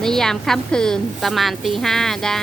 ในยามค่ำคืนประมาณตีห้าได้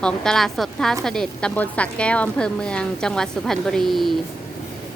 ของตลาดสดท่าเสด็จตำบลสักแก้วอำเภอเมือง จังหวัดสุพรรณบุรี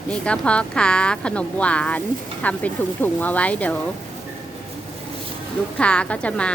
นี่ก็พ่อค้าขนมหวานทำเป็นถุงๆเอาไว้เดี๋ยว ลูกค้าก็จะมา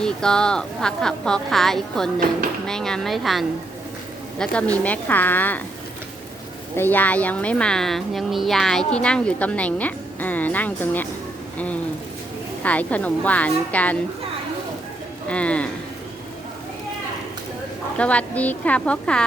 นี่ก็พ่อค้าพ่อค้าอีกคนหนึ่งไม่งั้นไม่ทัน แล้วก็มีแม่ค้า แต่ยายยังไม่มา ยังมียายที่นั่งอยู่ตำแหน่งเนี้ยอ่านั่งตรงเนี้ยอ่า ขายขนมหวานกัน อ่า สวัสดีค่ะพ่อค้า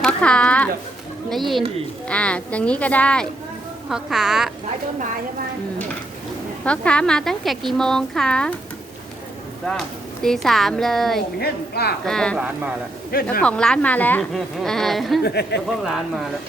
พ่อค้าได้ยิน อ่า อย่างนี้ก็ได้ พ่อค้าขายต้นไม้ใช่ไหมอืมพ่อค้ามาตั้งแต่กี่โมงคะจ้าตีสามเลยเห็นกล้าเจ้าของร้านมาแล้วเจ้าของร้านมาแล้วเออเจ้าของร้านมาแล้ว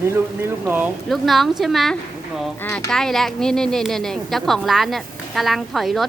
นี่ลูกนี่ลูกน้อง ลูกน้องใช่ไหมลูก น้องอ่าใกล้แล้วนี่นี่นี่นี่นี่เจ้าของร้านเนี่ยกำลังถอยรถ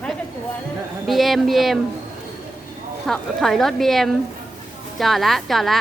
BM BM ถถอยรถ BM จอดละจอดละ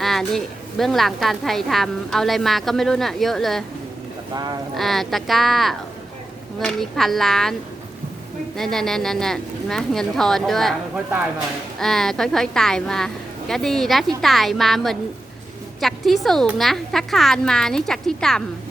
อ่านี่เบื้องหลังการไทยทำเอาอะไรมาก็ไม่รู้น่ะเยอะเลยตะตาอ่าตะกร้า เงินอีกพันล้านนั่นนั่นนั่นนั่นนะเห็นไหมเงินทอนด้วยค่อยๆตายมาอ่าค่อยๆไต่มา ก็ดีนะที่ไต่มาเหมือนจากที่สูงนะ ถ้าคานมานี่จากที่ต่ำ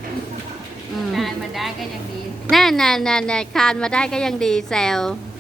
อืม ได้มาได้ก็ยังดีแน่น่น่น่คานมาได้ก็ยังดีแซว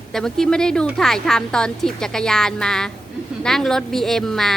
แต่เมื่อกี้ไม่ได้ดูถ่ายทำตอนถีบจักรยานมา นั่งรถ BM มา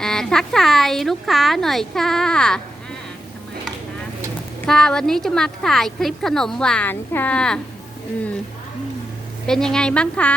อ่าทักทายลูกค้าหน่อยค่ะทำไมคะค่ะวันนี้จะมาถ่ายคลิปขนมหวานค่ะ อืม เป็นยังไงบ้างคะ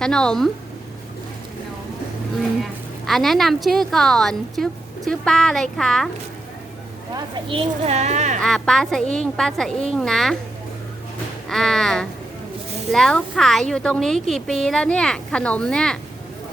ขนมอืม อ่าแนะนำชื่อก่อน ชื่อชื่อป้าอะไรคะ ก็สะอิงค่ะอ่าป้าสะอิงป้าสะอิงนะ อ่า แล้วขายอยู่ตรงนี้กี่ปีแล้วเนี่ย ขนมเนี่ย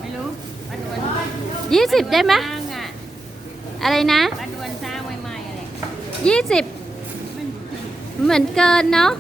ไม่รู้ป้าดวนยี่สิบได้ไหมสร้างอะอะไรนะป้าดวนสร้างใหม่ๆอะไรยี่สิบเหมือนเกินเนาะ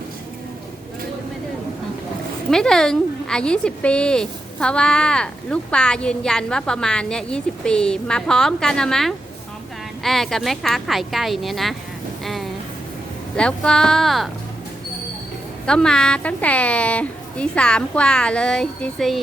ไม่ถึง อะยี่สิบปี เพราะว่าลูกปลายืนยันว่าประมาณเนี้ยยี่สิบปี มาพร้อมกันนะมั้งพร้อมกัน แอบกับแม่ค้าขายไก่เนี่ยนะแอบแล้วก็ ก็มาตั้งแต่ตีสามกว่าเลยตีสี่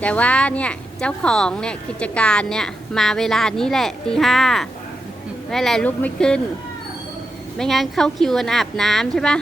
แต่ว่าเนี่ยเจ้าของเนี่ยกิจการเนี่ยมาเวลานี้แหละตีห้าไม่อะไรลุกไม่ขึ้น ไม่งั้นเข้าคิวกันอาบน้ำใช่ปะ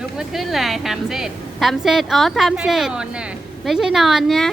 ลุกไม่ขึ้นเลยทำเสร็จทำเสร็จอ๋อทำเสร็จแค่นอนน่ะไม่ใช่นอนเนี่ย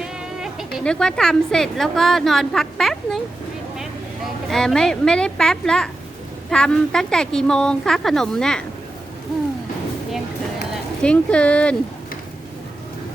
นึกว่าทำเสร็จแล้วก็นอนพักแป๊บนึงแป๊บเลยเออไม่ไม่ได้แป๊บแล้วทำตั้งแต่กี่โมงคะขนมเนี่ยเที่ยงคืนละทิ้งคืน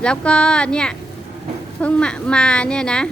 แล้วก็เนี่ยเพิ่งมามาเนี่ยนะ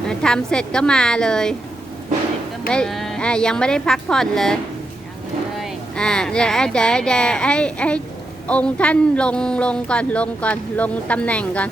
เอ่อทำเสร็จก็มาเลยเสร็จก็ไม่มาอ่ายังไม่ได้พักผ่อนเลยยังเลยอ่าเดี๋ยวเดี๋ยวเดี๋ยวให้ให้องค์ท่านลงลงก่อนลงก่อนลงตำแหน่งก่อน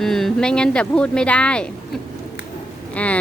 อืม ไม่งั้นเดี๋ยวพูดไม่ได้ อ่า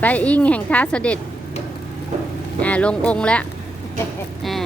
ไปอิงแห่งท้าเสด็จอ่าลงองค์แล้วอ่า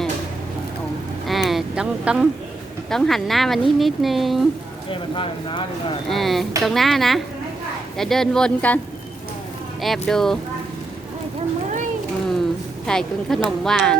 อ่าต้องต้องต้องหันหน้ามานิดนิดนึงอ่าตรงหน้านะเดี๋ยวเดินวนกัน แอบดูไมอืมไข่กุนขนมหวาน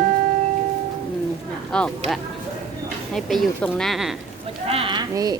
อืมออกละให้ไปอยู่ตรงหน้าปวดขานี่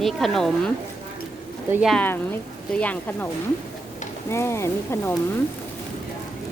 นี่ขนม ตัวอย่างนี่ ตัวอย่างขนมแน่มีขนม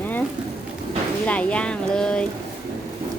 นะมีหลายอย่างเลย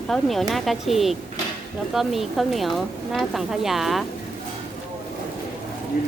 ข้าวเหนียวหน้ากระฉีก แล้วก็มีข้าวเหนียวหน้าสังขยา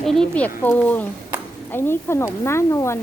ไอ้นี่เปียกปูนไอ้นี่ขนมหน้านวล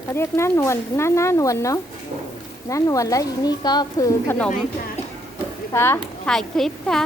เขาเรียกหน้านวลหน้าหน้านวลเนาะหน้านวลแล้วอีนี่ก็คือขนมคะถ่ายคลิปค่ะ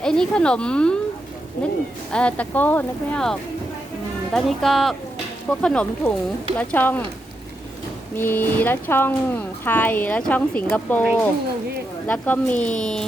ไอ้นี่ขนมนึกเออตะโก้นึกไม่ออกอืมแล้วนี่ก็ พวกขนมถุงแล้วช่อง มีแล้วช่องไทยแล้วช่องสิงคโปร์ แล้วก็มี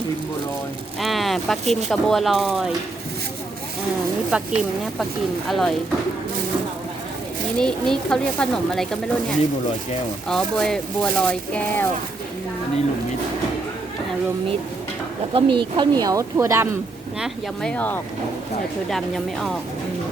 กินบัวลอยอ่าปลากิมกับบัวลอยอ่านี่ปลากิมเนี่ยปลากิมอร่อยอืมนี่นี่นี่เขาเรียกขนมอะไรก็ไม่รู้เนี่ยนี่บัวลอยแก้วอะอ๋อบัวบัวลอยแก้วอืมอันนี้ลุงมิตรอ่ารวมมิตรแล้วก็มีข้าวเหนียวถั่วดำนะ ยังไม่ออกข้าวเหนียวถั่วดำยังไม่ออกอม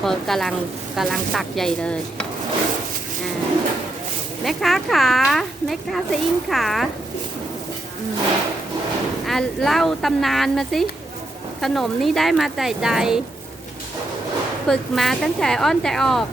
พอกำลังกำลังตักใหญ่เลยอ่าแม่ค้าขาแม่ค้าสะอิงขาอืมอะเล่าตำนานมาสิ ขนมนี่ได้มาแต่ใด ฝึกมาตั้งแต่อ้อนแต่ออก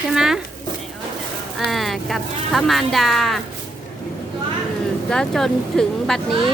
ใช่ไหมอ่ากับพระมารดาอืมแล้วจนถึงบัดนี้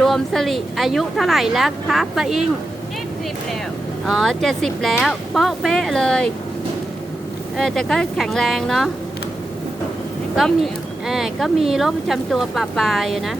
รวมสริอายุเท่าไหร่แล้วครับป้าอิงเจ็ดสิบแล้ว อ๋อเจ็ดสิบแล้วโป๊ะเป๊ะเลย เออแต่ก็แข็งแรงเนาะก็มีเออก็มีโรคประจำตัวปะปายนะ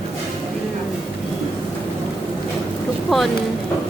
ทุกคน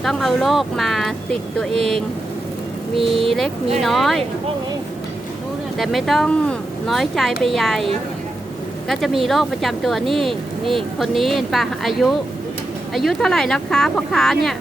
ต้องเอาโรคมาติดตัวเอง มีเล็กมีน้อย แต่ไม่ต้องน้อยใจไปใหญ่ ก็จะมีโรคประจำตัวนี่ นี่คนนี้เห็นปะอายุ อายุเท่าไหร่แล้วคะพ่อค้าเนี่ย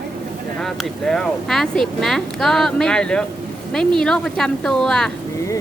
ห้าสิบแล้วห้าสิบไหมก็ไม่ใกล้แล้วไม่มีโรคประจำตัวนี่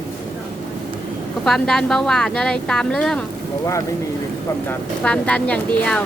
ความดันเบาหวานอะไรตามเรื่องเพราะว่าไม่มีความดัน ความดันอย่างเดียว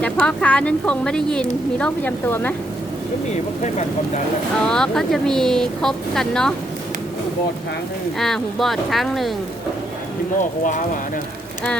แต่พ่อค้านั้นคงไม่ได้ยินมีโรคประจำตัวไหมไม่มีว่าแค่บัตรความดันแล้วอ๋อก็จะมีครบกันเนาะบอดค้างนึงอ่าหูบอดครั้งหนึ่งที่หม้อเขาว้าหวาเนี่ยอ่า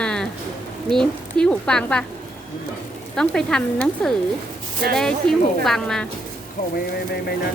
มีที่หูฟังปะต้องไปทำหนังสือ จะได้ที่หูฟังมา เขาไม่ไม่ไม่ไม่นั่น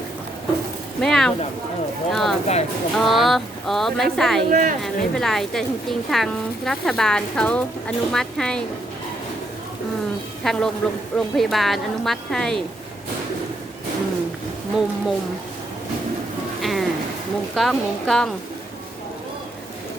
ไม่เอา เออเพราะเขาไม่ใกล้อ๋อ อ๋อ ไม่ใส่อ่าไม่เป็นไร แต่จริงๆ ทางรัฐบาลเขาอนุมัติให้ อืม ทางโรงโรงโรงพยาบาลอนุมัติให้ อืม มุมมุม อ่า มุมกล้อง มุมกล้อง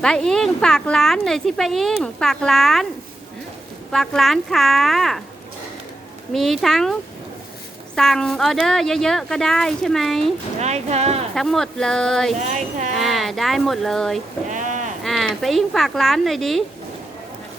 ป้าอิงฝากร้านหน่อยสิป้าอิงฝากร้าน ฝากร้านค้า มีทั้ง สั่งออเดอร์เยอะๆก็ได้ใช่ไหม ได้ค่ะ ทั้งหมดเลย ได้ค่ะอ่าได้หมดเลยจ้าอ่าไปอิงฝากร้านหน่อยดิ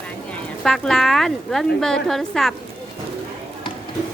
ร้านใหญ่อะฝากร้านว่ามีเบอร์โทรศัพท์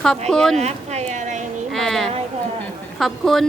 ขอบคุณใรจะรับใครอะไรนี้มาอ่าได้ค่ะขอบคุณ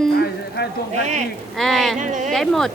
ใกล้ช่วงใกล้แม่อีกอ่าได้เลยได้หมด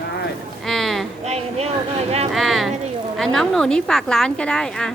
ได้อ่าไปกันเที่ยวก็ยากอ่าไม่ได้โยนอ่าน้องหนูนี่ฝากร้านก็ได้อะ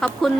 ขอบคุณ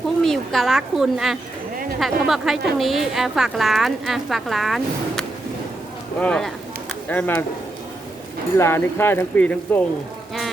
ผู้มีอุปการะคุณอะถ้า เขาบอกให้ทางนี้อะฝากร้านอะฝากร้านก็มาละได้มาที่ร้านนี่ค่ายทั้งปีทั้งส่งอ่า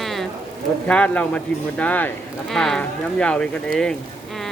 รสชาติเรามาชิมกันได้ ราคาอ่า ย่ำยาวเป็นกันเอง อ่า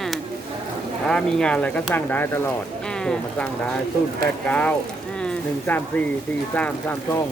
ถ้ามีงานอะไรก็สั่งได้ตลอดอ่า โทรมาสั่งได้ศูนย์แปดเก้าอ่าหนึ่งสามสี่สี่สามสามช่อง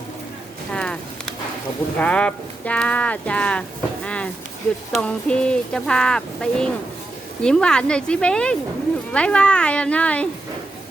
ค่ะขอบคุณครับ จ้าจ้าอ่าหยุดตรงที่เจ้าภาพไปอิง ยิ้มหวานหน่อยสิเบ้งบายบายหน่อย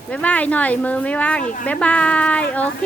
บายบายหน่อยมือไม่ว่างอีกบายบายโอเค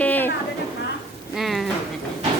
อ่า